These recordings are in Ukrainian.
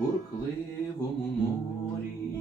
бурхливому морі,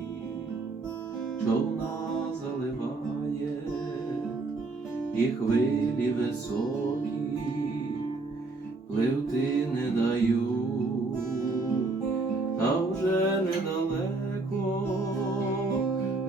човна заливає, і хвилі високі, пливти не даю, та вже недалеко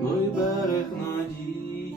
той берег надії,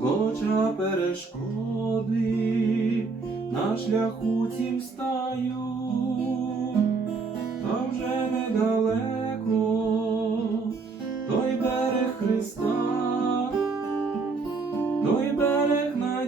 хоча перешкоди на шляху цім стаю,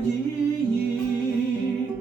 надії,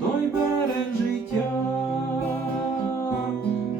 той берег життя,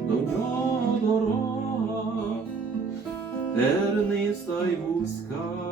до нього дорога, терниста й вузька,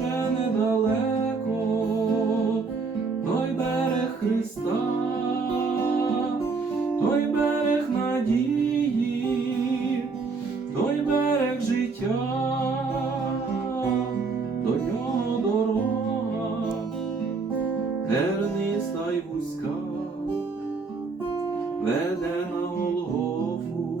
веде на Голгофу,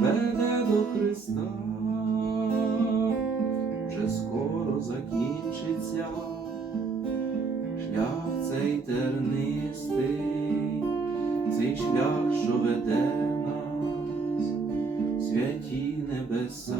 веде до Христа, вже скоро закінчиться шлях цей тернистий, цей шлях, що веде нас, святі небеса,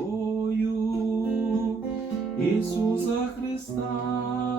спокою Ісуса Христа,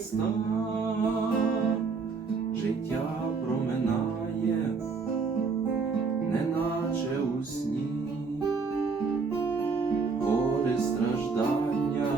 Христа, життя проминає неначе у сні, гори страждання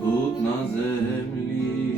тут на землі,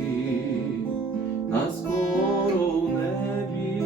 та скоро в небі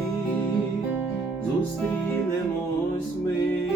зустрінемось ми,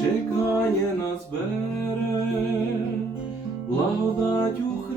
чекає нас берег, благодать у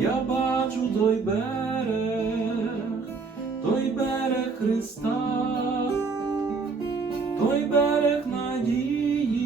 я бачу той берег той берег Христа, той берег надії,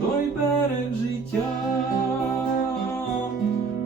той берег життя,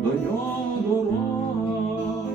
до нього дорога,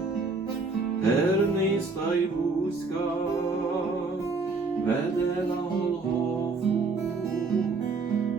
терниста й вузька, веде на Голгофу,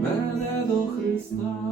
веде до Христа,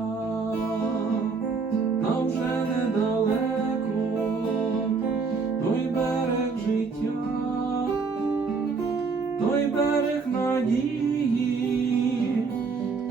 той берег надії,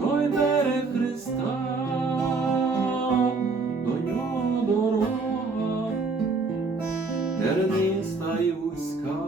той берег Христа, до нього дорога, терниста й вузька,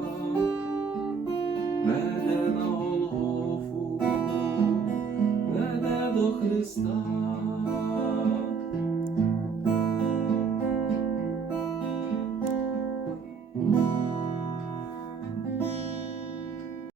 веде на Голгофу, веде до Христа.